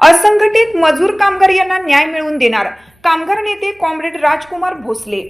असंघटित मजूर कामगार यांना न्याय मिळवून देणार कामगार नेते कॉम्रेड राजकुमार भोसले.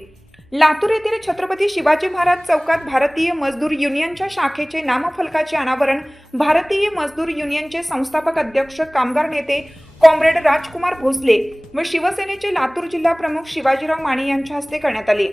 लातूर येथील छत्रपती शिवाजी महाराज चौकात भारतीय मजदूर युनियनच्या शाखेचे नामफलकाचे अनावरण भारतीय मजदूर युनियनचे संस्थापक अध्यक्ष कामगार नेते कॉम्रेड राजकुमार भोसले व शिवसेनेचे लातूर जिल्हा प्रमुख शिवाजीराव माने यांच्या हस्ते करण्यात आले.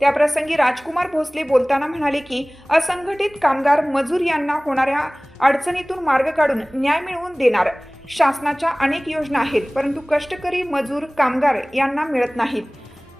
त्याप्रसंगी राजकुमार भोसले बोलताना म्हणाले की असंघटित कामगार मजूर यांना होणाऱ्या अडचणीतून मार्ग काढून न्याय मिळवून देणार. शासनाच्या अनेक योजना आहेत परंतु कष्टकरी मजूर कामगार यांना मिळत नाहीत.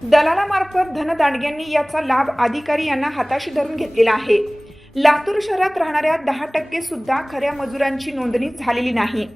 दलालामार्फत धनदांडग्यांनी याचा लाभ अधिकारी यांना हाताशी धरून घेतलेला आहे. लातूर शहरात राहणाऱ्या दहा टक्के सुद्धा खऱ्या मजुरांची नोंदणी झालेली नाही.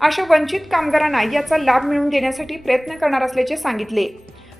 अशा वंचित कामगारांना याचा लाभ मिळवून देण्यासाठी प्रयत्न करणार असल्याचे सांगितले.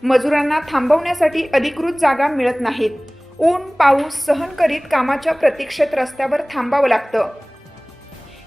मजुरांना थांबवण्यासाठी अधिकृत जागा मिळत नाहीत. ऊन पाऊस सहन करीत कामाच्या प्रतीक्षेत रस्त्यावर थांबावं लागतं.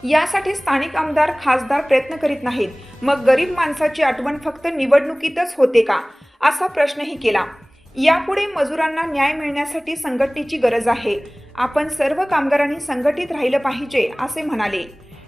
यासाठी स्थानिक आमदार खासदार प्रयत्न करीत नाहीत. मग गरीब माणसाची आठवण फक्त निवडणुकीतच होते का? असा प्रश्नही केला. यापुढे मजुरांना न्याय मिळण्यासाठी संघटनेची गरज आहे. आपण सर्व कामगारांनी संघटित राहिलं पाहिजे असे म्हणाले.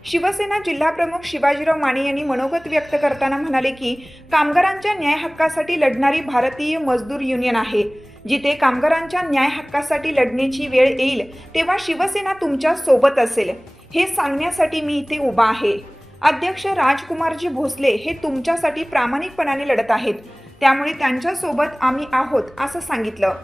शिवसेना जिल्हाप्रमुख शिवाजीराव माने यांनी मनोगत व्यक्त करताना म्हणाले की कामगारांच्या न्याय हक्कासाठी लढणारी भारतीय मजदूर युनियन आहे. जिथे कामगारांच्या न्याय हक्कासाठी लढण्याची वेळ येईल तेव्हा शिवसेना तुमच्यासोबत असेल. हे सांगण्यासाठी मी इथे उभा आहे. अध्यक्ष राजकुमारजी भोसले हे तुमच्यासाठी प्रामाणिकपणाने लढत आहेत. त्यामुळे त्यांच्यासोबत आम्ही आहोत असं सांगितलं.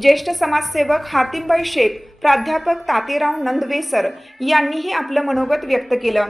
ज्येष्ठ समाजसेवक हातिमबाई शेख प्राध्यापक तातेराव नंदवेसर यांनीही आपलं मनोगत व्यक्त केलं.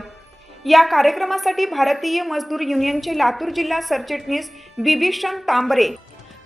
या कार्यक्रमासाठी भारतीय मजदूर युनियनचे लातूर जिल्हा सरचिटणीस बिभीषण तांबरे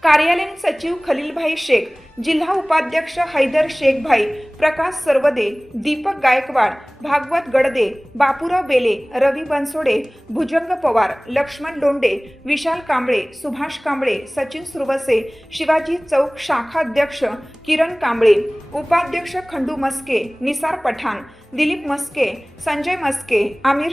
कार्यालयीन सचिव खलीलभाई शेख जिल्हा उपाध्यक्ष हैदर शेखभाई प्रकाश सर्वदे दीपक गायकवाड भागवत गडदे बापूराव बेले रवी बनसोडे भुजंग पवार लक्ष्मण लोंडे विशाल कांबळे सुभाष कांबळे सचिन सुरवसे शिवाजी चौक शाखाध्यक्ष किरण कांबळे उपाध्यक्ष खंडू मस्के निसार पठाण दिलीप मस्के संजय मस्के आमिर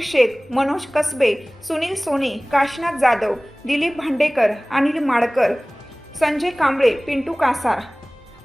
शेख मनोज कसबे सुनील सोनी काशनाथ जाधव दिलीप भांडेकर अनिल माडकर संजय कांबळे पिंटू कासार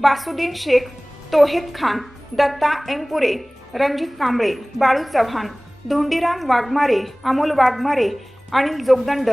बासुद्दीन शेख तोहेद खान दत्ता एमपुरे रणजित कांबळे बाळू चव्हाण धोंडीराम वाघमारे अमोल वाघमारे अनिल जोगदंड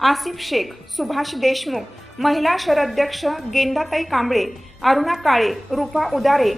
आसिफ शेख सुभाष देशमुख महिला शहराध्यक्ष गेंदाताई कांबळे अरुणा काळे रूपा उदारे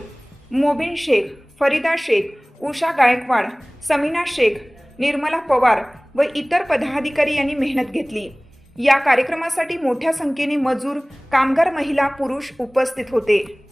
मोबिन शेख फरीदा शेख उषा गायकवाड समीना शेख निर्मला पवार व इतर पदाधिकारी यांनी मेहनत घेतली. या कार्यक्रमासाठी मोठ्या संख्येने मजूर कामगार महिला पुरुष उपस्थित होते.